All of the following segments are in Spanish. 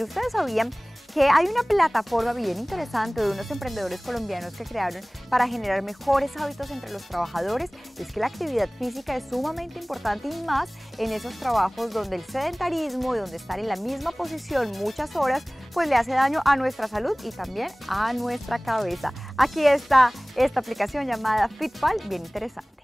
¿Ustedes sabían que hay una plataforma bien interesante de unos emprendedores colombianos que crearon para generar mejores hábitos entre los trabajadores? Es que la actividad física es sumamente importante y más en esos trabajos donde el sedentarismo y donde estar en la misma posición muchas horas pues le hace daño a nuestra salud y también a nuestra cabeza. Aquí está esta aplicación llamada FitPal, bien interesante.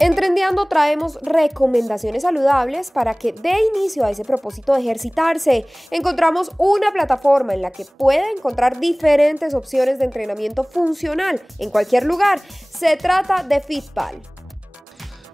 En Trendeando traemos recomendaciones saludables para que dé inicio a ese propósito de ejercitarse. Encontramos una plataforma en la que puede encontrar diferentes opciones de entrenamiento funcional en cualquier lugar. Se trata de Fitpal.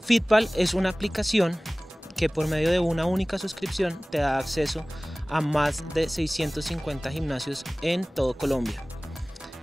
Fitpal es una aplicación que por medio de una única suscripción te da acceso a más de 650 gimnasios en todo Colombia.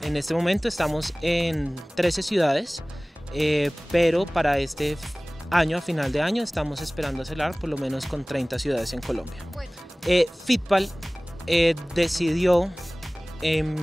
En este momento estamos en 13 ciudades eh, pero para este año, a final de año, estamos esperando acelerar por lo menos con 30 ciudades en Colombia. Eh, Fitpal eh, decidió em,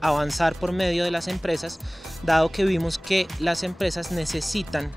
avanzar por medio de las empresas, dado que vimos que las empresas necesitan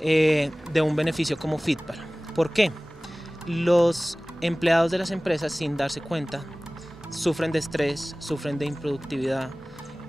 de un beneficio como Fitpal. ¿Por qué? Los empleados de las empresas, sin darse cuenta, sufren de estrés, sufren de improductividad,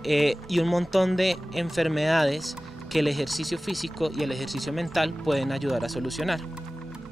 eh, y un montón de enfermedades que el ejercicio físico y el ejercicio mental pueden ayudar a solucionar.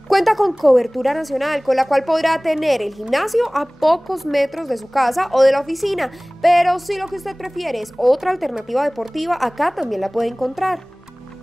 Cuenta con cobertura nacional, con la cual podrá tener el gimnasio a pocos metros de su casa o de la oficina, pero si lo que usted prefiere es otra alternativa deportiva, acá también la puede encontrar.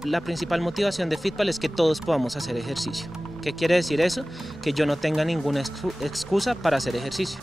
La principal motivación de Fitpal es que todos podamos hacer ejercicio. ¿Qué quiere decir eso? Que yo no tenga ninguna excusa para hacer ejercicio.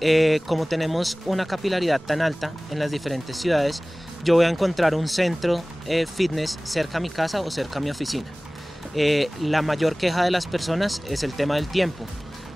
Eh, como tenemos una capilaridad tan alta en las diferentes ciudades, yo voy a encontrar un centro eh, fitness cerca a mi casa o cerca a mi oficina. Eh, la mayor queja de las personas es el tema del tiempo.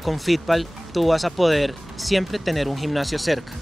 Con Fitpal tú vas a poder siempre tener un gimnasio cerca.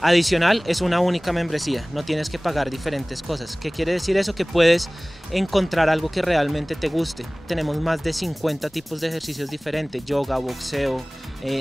Adicional es una única membresía, no tienes que pagar diferentes cosas. ¿Qué quiere decir eso? Que puedes encontrar algo que realmente te guste. Tenemos más de 50 tipos de ejercicios diferentes, yoga, boxeo,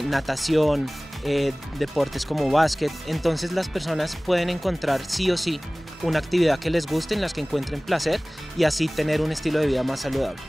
natación, eh, deportes como básquet. Entonces las personas pueden encontrar sí o sí una actividad que les guste, en las que encuentren placer y así tener un estilo de vida más saludable.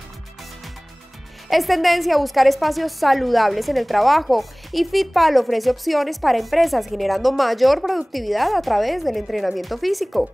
Es tendencia a buscar espacios saludables en el trabajo y Fitpal ofrece opciones para empresas generando mayor productividad a través del entrenamiento físico.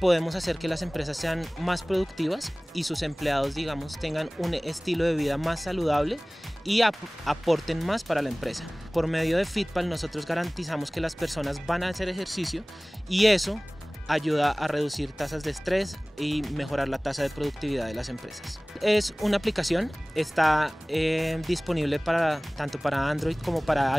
Podemos hacer que las empresas sean más productivas y sus empleados, digamos, tengan un estilo de vida más saludable y aporten más para la empresa. Por medio de Fitpal nosotros garantizamos que las personas van a hacer ejercicio y eso ayuda a reducir tasas de estrés y mejorar la tasa de productividad de las empresas. Es una aplicación, está eh, disponible para, tanto para Android como para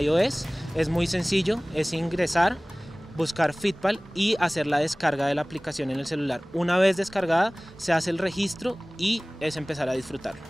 iOS. Es muy sencillo, es ingresar, buscar Fitpal y hacer la descarga de la aplicación en el celular. Una vez descargada, se hace el registro y es empezar a disfrutarlo.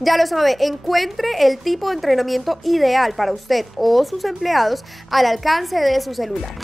Ya lo sabe, encuentre el tipo de entrenamiento ideal para usted o sus empleados al alcance de su celular.